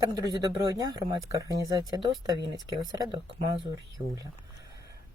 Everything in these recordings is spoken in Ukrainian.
Так, друзі, доброго дня. Громадська організація ДОСТА, Вінницький осередок Мазур Юля.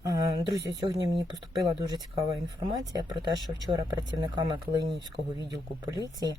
Е, Друзі, сьогодні мені поступила дуже цікава інформація про те, що вчора працівниками Калинівського відділку поліції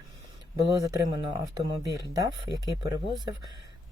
було затримано автомобіль ДАФ, який перевозив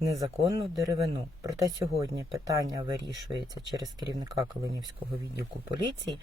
незаконну деревину. Проте сьогодні питання вирішується через керівника Калинівського відділку поліції.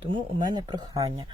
Тому у мене прохання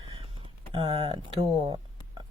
е, до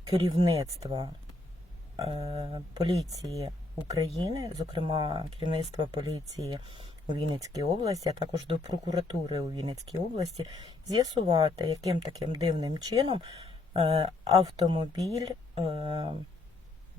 керівництва е, поліції України, зокрема керівництва поліції у Вінницькій області, а також до прокуратури у Вінницькій області, з'ясувати, яким таким дивним чином е, автомобіль е,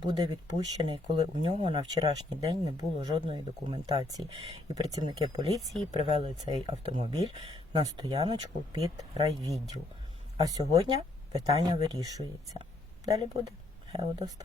буде відпущений, коли у нього на вчорашній день не було жодної документації. І працівники поліції привели цей автомобіль на стояночку під райвідділ. А сьогодні питання вирішується. Далі буде Геодоста.